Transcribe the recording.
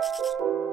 you